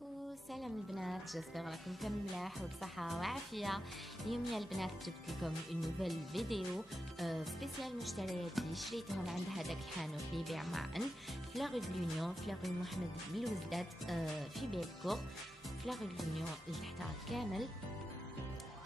كوكو سلام البنات جسبر راكم كامل ملاح وبصحة وعافية. اليوم يا البنات جبت لكم نوفيل فيديو سبيسيال مشتريات اللي شريتهم عند هذاك الحانوت اللي يبيع معن. في لاغو لونيون في لاغو محمد بالوزداد في بيتكو. في لاغو لونيون اللي تحتها كامل.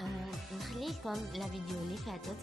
آه، نخلي لكم لا فيديو اللي فاتت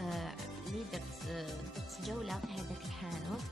آه، اللي درت درت جولة في هذاك الحانوت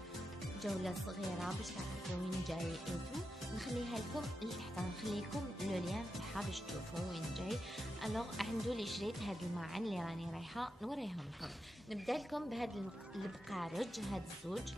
جولة صغيرة باش تعرفوا وين جاي. et tout نخليها لكم نخلي لكم le lien تاعها باش تشوفوا وين جاي. alors عنده لي شريت هاد الماعن اللي راني رايحة نوريهم لكم. نبدأ لكم بهاد البقارج هاد الزوج.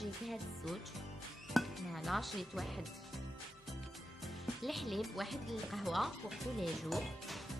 شريت هاد الزوج. voilà شريت واحد الحليب واحد القهوة pour tous les jours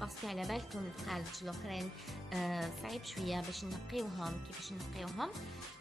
parce que على بالكم البقارج الاخرين آه صعيب شوية باش نقيوهم كيفاش نقيوهم.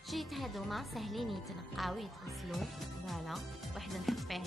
جيت هادوما ساهلين يتنقاو يتغسلوا voilà واحد نحط فيه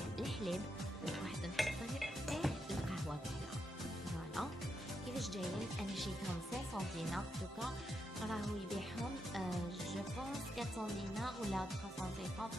بو 400 دينار ولا 350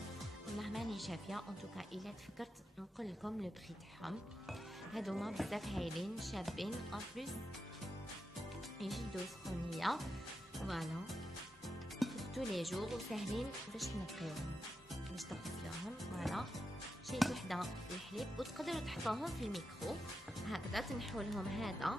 والله ماني شافيه en tout cas الا تفكرت نقول لكم le prix تاعهم هادوما بزاف هايلين شابين en plus يجدو سخونيه voilà tous les jours وساهلين باش تنقيوهم باش تغسلوهم voilà شريت وحدة الحليب وتقدروا تحطوهم في الميكرو. هكذا تنحوا لهم هذا.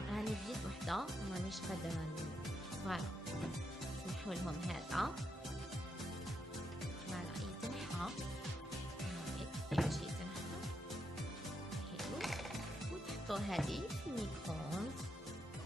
راني بديت وحدة. مانيش قادرة voilà تنحوا لهم هذا. هذه في ال micro-ondes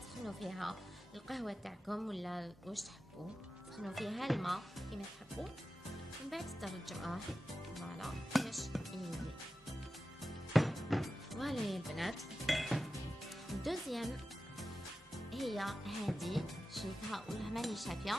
تسخنوا فيها القهوة تاعكم ولا واش تحبوا. تسخنوا فيها الماء كيما تحبوا. من بعد ترجعوه. voilà باش ينزل voilà يا البنات deuxième هي هادي شريتها والله ماني شافيه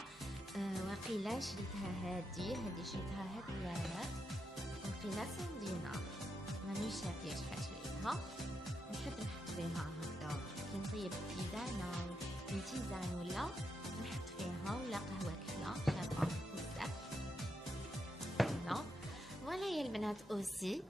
أه وقيلا شريتها هادي هادي شريتها هاد اليارات وقيلا سون دينار ماني شافية شحال شريتها. نحب نحط فيها هكذا كي نطيب تيزانة tisane ولا نحط فيها ولا قهوة كحلة شابة بزاف لا ولا يا البنات aussi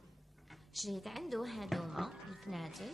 شريت عنده هادوما الفناجل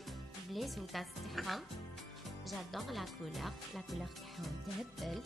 ب les sous-tasses تاعهم j'adore la couleur la couleur تاعهم تهبل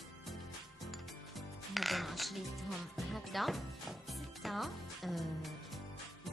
هادوما شريتهم هكذا ستة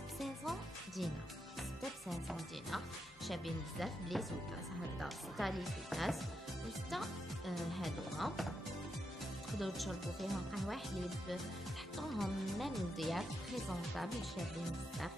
بسانسون دينار ستة بسانسون دينار شابين بزاف ب les sous-tasses هكذا ستة les sous-tasses وستة هادوما تقدروا تشربوا فيهم قهوة حليب تحطوهم même الضياف présentables شابين بزاف.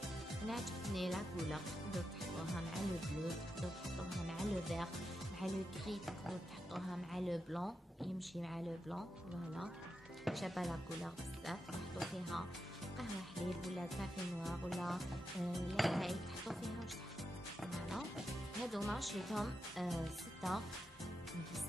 أنا عجبتني la couleur تقدروا تحطوها مع le bleu تقدروا تحطوها مع le vert مع le gris تقدروا تحطوها مع le blanc يمشي مع le blanc voilà. شابة la couleur بزاف تحطوا فيها قهوة حليب ولا café noir ولا آه لاي تحطوا فيها واش تحطوا. voilà هادوما شريتهم آه ستة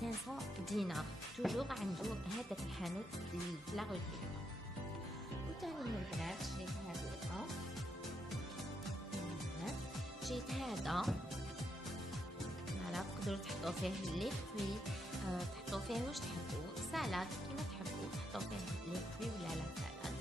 500 دينار. toujours عنده هذاك الحانوت في لاغو وثاني البنات شريت هذا شريت هذا. voilà تقدروا تحطوا فيه لي فوي أه تحطوا فيه واش تحبوا salade كيما تحبوا تحطوا فيه لي فوي ولا la salade.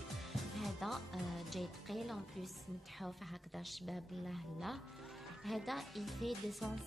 هذا أه جاي ثقيل en plus متحوف هكذا شباب الله الله هذا يفي 250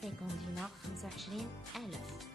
دينار 25 ألف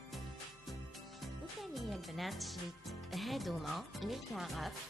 وثاني البنات شريت هادوما les carafes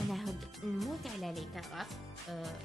أنا هد نموت على les carafes أه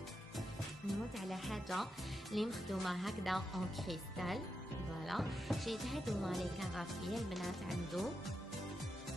نموت على حاجة اللي مخدومه هكذا en cristal voilà شريت هادوما les carafes يا البنات عنده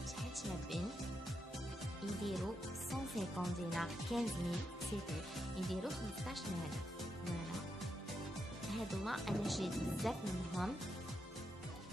شحال شابين يديروا 150 دينار 15000 c'est tout يديروا 15000 voilà هادوما أنا شريت بزاف منهم.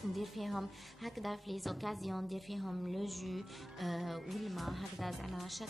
ندير فيهم هكذا في les occasions ندير فيهم le jus آه والماء هكذا زعما chaque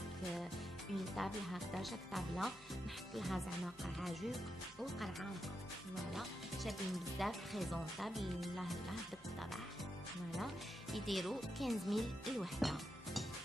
une table هكذا chaque طابله نحط لها زعما قرعة jus وقرعة voilà شابين بزاف présentables الله الله بالطبع. voilà يديروا 15000 الوحدة.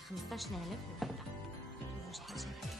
15000 الوحدة. شحال شابين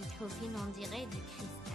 يتحوا فين on dirait du cristal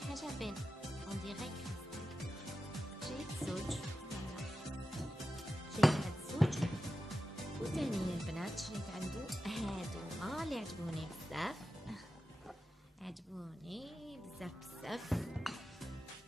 شحال شابين en cristal شريت زوج شريت هاد الزوج وثاني البنات شريت عنده هادو اللي عجبوني بزاف عجبوني بزاف بزاف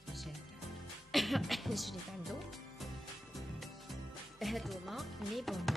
بزاف شريت عنده هادوما لي بونبونيير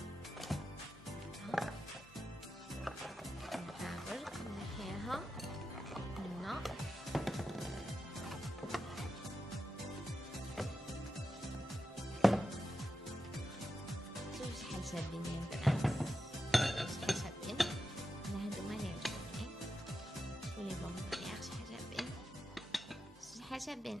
شابين.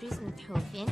plus متحوفين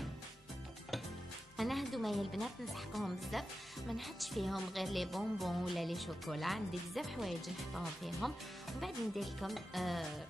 أنا هادو يا البنات نسحقهم بزاف. ما نحطش فيهم غير les bonbons ولا les chocolats عندي بزاف حوايج نحطهم فيهم. ومن بعد ندير لكم آه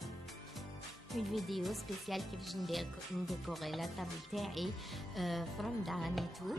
فيديو spéciale كيفاش ندير نديكوري la table تاعي آه في رمضان تو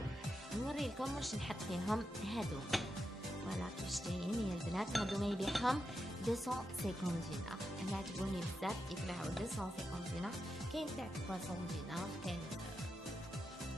نوري لكم واش نحط فيهم. هادو. voilà كيفاش جايين يا البنات. هادو ما يبيعهم 250 دينار أنا عجبوني بزاف يتباعوا 250 دينار كاين تاع 300 دينار كاين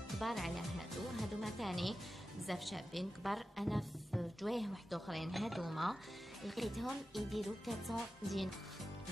كبار على هادو. هادو ما تاني. بزاف شابين كبار. أنا في جوايه واحد أخرين. هادوما لقيتهم يديروا 400 دينار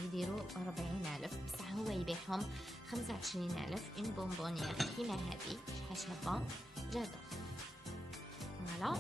يديروا ربعين ألف. بصح هو يبيعهم خمسة وعشرين ألف. إن بونبونيير. كيما هادي. شحال شابة؟ جادو فوالا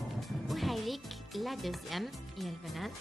وهاي ليك لا دوزيام يا البنات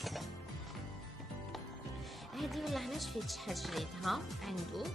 هادي والله ما شفيت شحال شريتها عنده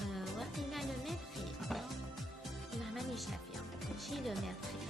أه وقيلا لو ميرخي والله ماني شافيه ماشي لو ميرخي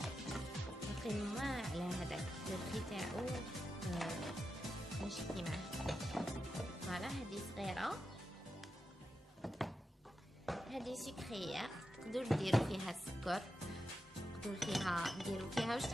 وقيلا على هذاك البرخي تاعو أه ماشي كيما فوالا هادي صغيرة هادي سكريير تقدروا ديروا فيها السكر تقدروا فيها ديروا فيها واش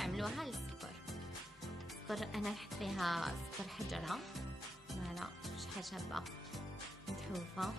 تستعملوها للسكر سكر أنا نحط فيها سكر حجرة. voilà شحال شابة متحوفة.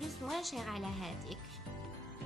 plus moins chère على هاديك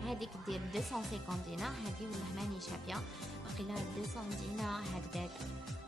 هذيك دير 250 دينار. هذه والله ماني شافية. وقيلا 200 دينار هكذاك.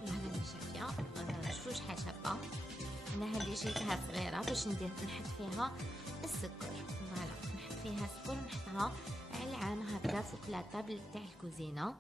والله ماني شافية. شوفوا شحال شابه أنا هذه شريتها صغيرة باش ندير نحط فيها السكر. voilà. فيها السكر نحطها على هكذا فوق la table تاع الكوزينة.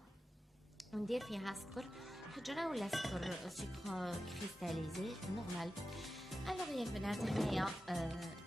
وندير فيها سكر حجرة ولا سكر سكر cristallisé normal alors يا البنات هنايا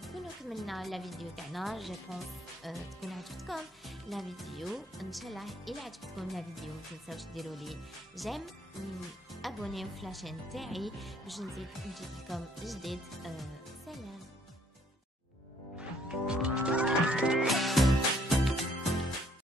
نكونوا كملنا la vidéo تاعنا. je pense تكون عجبتكم la vidéo ان شاء الله إلى عجبتكم la vidéo ما تنساوش ديروا لي j'aime ابونيو في la chaîne تاعي باش نزيد نجيب لكم جديد. سلام.